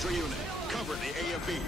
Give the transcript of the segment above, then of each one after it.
Infantry unit, cover the AFV.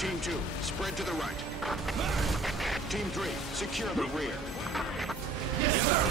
Team 2, spread to the right. Team 3, secure the rear. Yes, sir!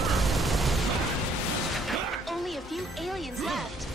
Only a few aliens left.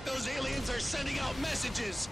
Like those aliens are sending out messages.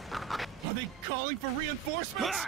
Are they calling for reinforcements?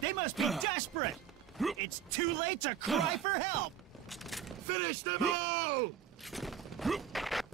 They must be desperate! It's too late to cry for help! Finish them all!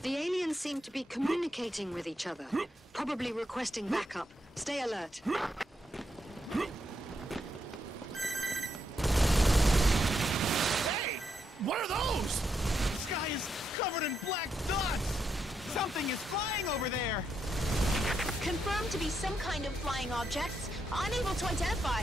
The aliens seem to be communicating with each other, probably requesting backup. Stay alert. Hey! What are those? The sky is covered in black dots! Something is flying over there! Confirmed to be some kind of flying objects. Unable to identify.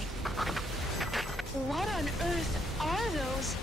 What on earth are those?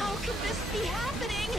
How could this be happening?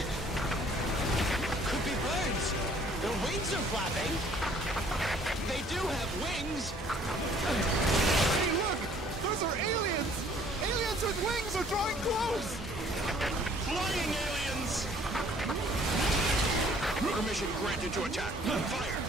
Could be birds. Their wings are flapping. They do have wings. Hey, look! Those are aliens! Aliens with wings are drawing close! Flying aliens! Permission granted to attack. Fire!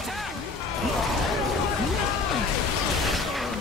Attack!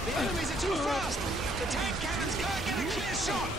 The enemies are too fast! The tank cannons can't get a clear shot!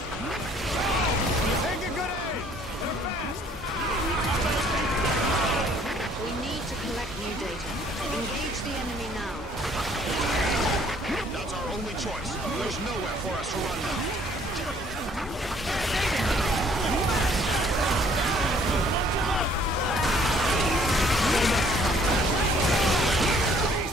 Take a good aim! They're fast!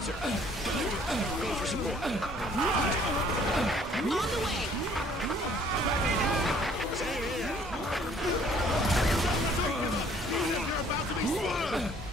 Fencer, go for support. On the way!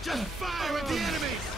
Just fire at the enemies!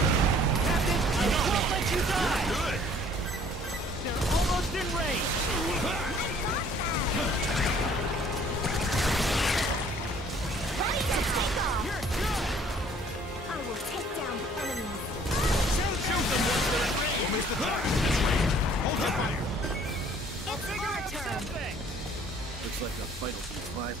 Looks like the fight will be violent.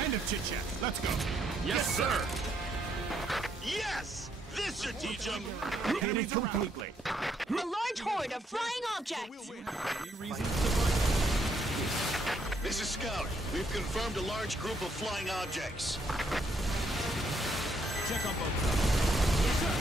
End of chit-chat. Let's go. Yes, sir! Yes! This should teach them! Enemies completely. A large horde of flying objects! Any reason to fight? This is Scout. We've confirmed a large group of flying objects. Check on both. Yes, sir!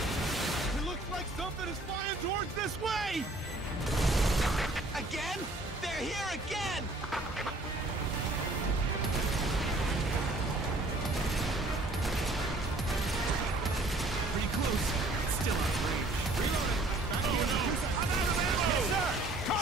It looks like something is flying towards this way!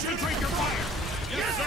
Concentrate your fire! Yes, sir!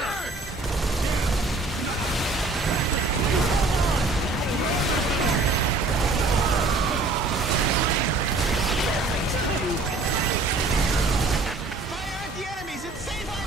Fire at the enemies and save our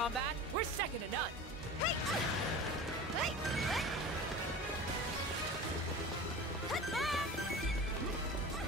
combat, we're second to none. Hey! Uh, hey! Uh,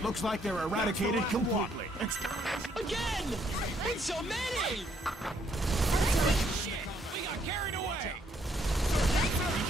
Looks like they're eradicated completely. Again! It's so many! Shit! We got carried away! Be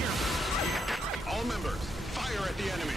careful. All members, fire at the enemy!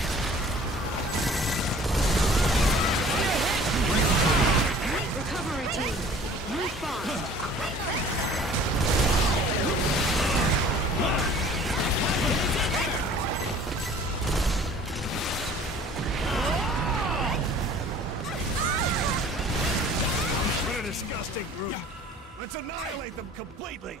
Let's annihilate them completely.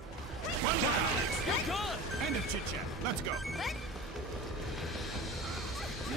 One down. You're gone. End of chit chat. Let's go. The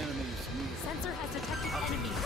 enemy's moving. Sensor has detected enemies.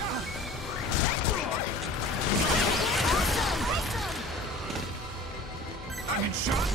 Ah. I been shot.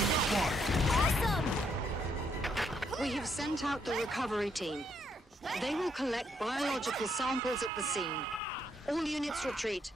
You got one. Awesome! We have sent out the recovery team. They will collect biological samples at the scene. All units retreat.